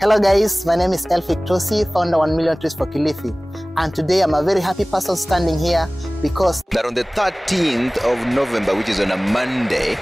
Hello guys, my name is Elfic Tosi, founder 1 Million Trees for Kilifi. And today I'm a very happy person standing here because that on the 13th of November, which is on a Monday,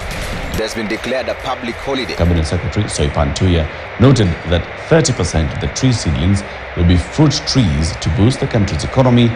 there's been declared a public holiday. Cabinet Secretary Soipan Tuya noted that 30% of the tree seedlings will be fruit trees to boost the country's economy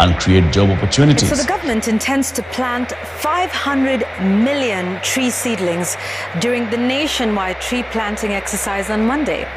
and create job opportunities. So the government intends to plant 500 million tree seedlings during the nationwide tree planting exercise on Monday.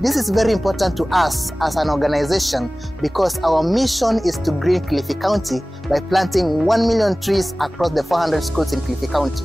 This is very important to us as an organization because our mission is to green Kilifi County by planting 1 million trees across the 400 schools in Kilifi County.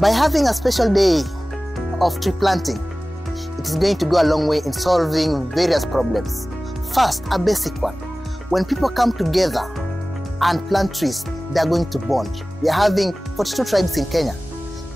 By having a special day of tree planting, it is going to go a long way in solving various problems. First, a basic one. When people come together and plant trees, they are going to bond. We are having 42 tribes in Kenya.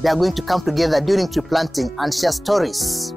They are going to come together during tree planting and share stories.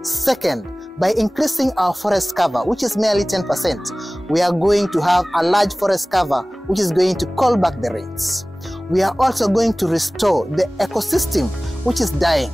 Second, by increasing our forest cover, which is merely 10%, we are going to have a large forest cover which is going to call back the rains. We are also going to restore the ecosystem which is dying.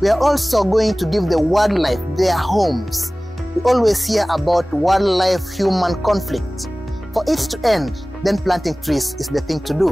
We are also going to give the wildlife their homes. We always hear about wildlife-human conflict. For it to end, then planting trees is the thing to do.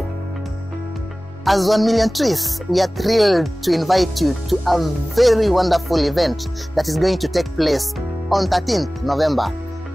As 1 Million Trees, we are thrilled to invite you to a very wonderful event that is going to take place on 13th November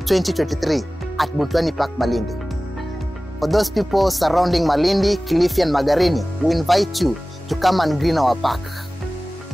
2023 at Butwani Park, Malindi. For those people surrounding Malindi, Kilifi and Magarini, we invite you to come and green our park.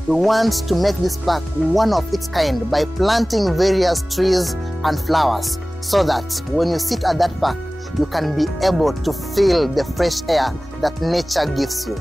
We want to make this park one of its kind by planting various trees and flowers so that when you sit at that park, you can be able to feel the fresh air that nature gives you.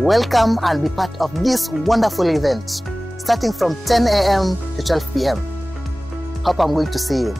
Welcome and be part of this wonderful event starting from 10 a.m. to 12 p.m. Hope I'm going to see you.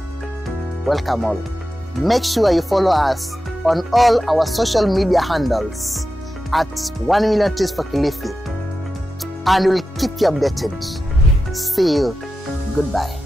Welcome all. Make sure you follow us on all our social media handles at 1 Million Trees for Kilifi and we'll keep you updated. See you. Goodbye.